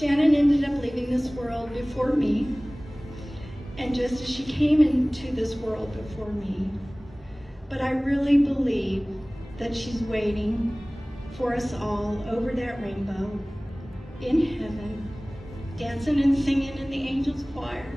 Shannon ended up leaving this world before me. And just as she came into this world before me, but I really believe that she's waiting for us all over that rainbow in heaven, dancing and singing in the angels' choir,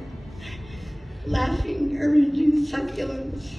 laughing, arranging succulents,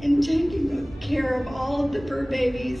and taking care of all of the fur babies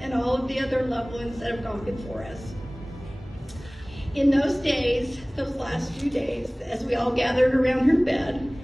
and all of the other loved ones that have gone before us. In those days, those last few days, as we all gathered around her bed,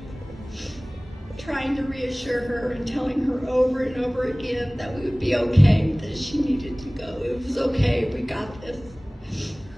trying to reassure her and telling her over and over again that we would be okay, that she needed to go. It was okay, we got this.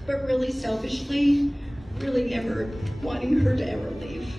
But really selfishly, really never wanting her to ever leave.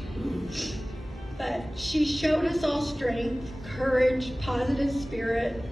But she showed us all strength, courage, positive spirit,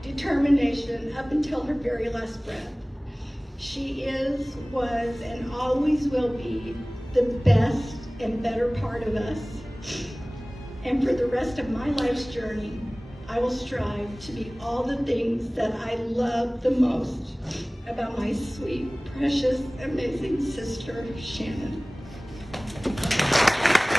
determination up until her very last breath. She is, was, and always will be the best and better part of us. And for the rest of my life's journey, I will strive to be all the things that I love the most about my sweet, precious, amazing sister, Shannon.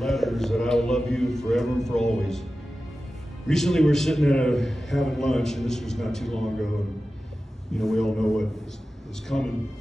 Letters that I will love you forever and for always. Recently, we were sitting at a, having lunch, and this was not too long ago, and you know we all know what is, is coming.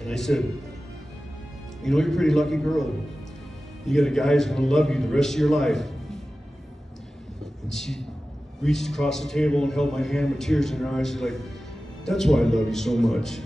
And I said, "You know, you're a pretty lucky girl. You got a guy who's going to love you the rest of your life." And she reached across the table and held my hand with tears in her eyes. She's like, "That's why I love you so much."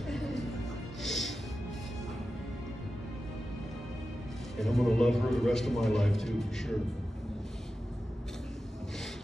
I'm going to love her the rest of my life too, for sure.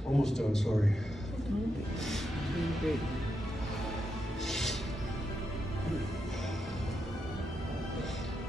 Almost done, sorry.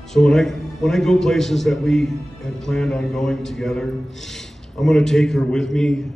So when I when I go places that we had planned on going together, I'm going to take her with me.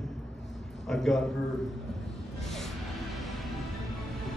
I've got her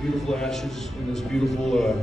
beautiful ashes in this beautiful uh,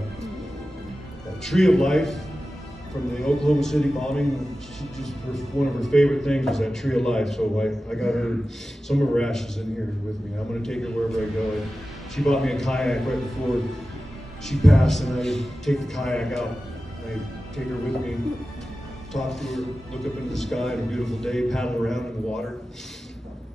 tree of life from the Oklahoma City bombing. She just her, one of her favorite things was that tree of life. So I, I got her some of her ashes in here with me. I'm going to take her wherever I go. And she bought me a kayak right before she passed, and I take the kayak out. I take her with me, talk to her, look up into the sky on a beautiful day, paddle around in the water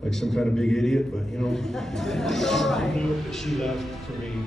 like some kind of big idiot. But you know, I know that she left for me,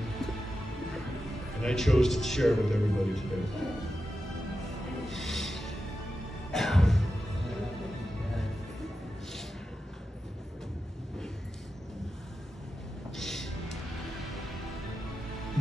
and I chose to share it with everybody today.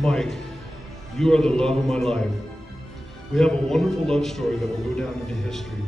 Mike, you are the love of my life. We have a wonderful love story that will go down into history.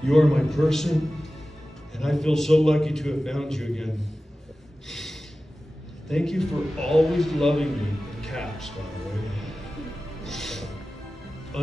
You are my person, and I feel so lucky to have found you again. Thank you for always loving me, in caps, by the way,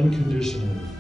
unconditionally.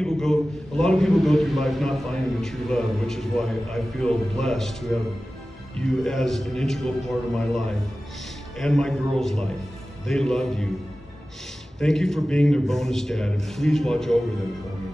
People go a lot of people go through life not finding the true love, which is why I feel blessed to have you as an integral part of my life and my girls' life. They love you. Thank you for being their bonus dad, and please watch over them for me.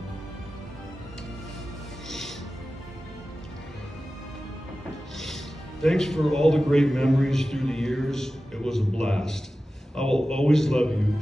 Thanks for all the great memories through the years. It was a blast. I will always love you.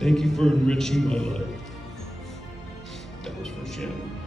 Thank you for enriching my life. That was for Shannon.